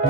เว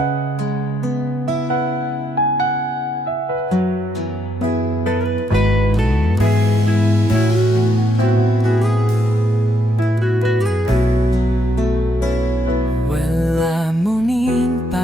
ลาโมงนี้ไป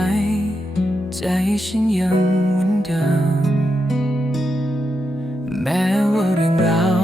ใจฉันยังเหมือนเดิม แม้ว่าเรื่องราว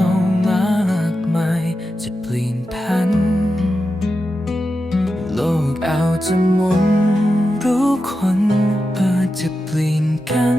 มากมายจะเปลี่ยนพัน โลกเอาจะ คนอาจจะเปลี่ยนกัน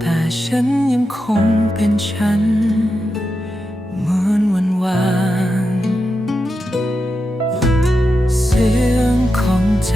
แต่ฉันยังคงเป็นฉัน เหมือนวันวานเสียงของใจ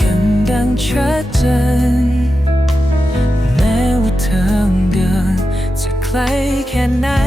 ยังดังชัดเจนแม้ว่าเธอเดินจะไกลแค่ไหน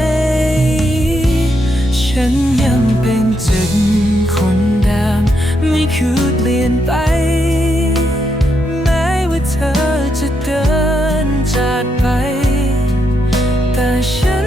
should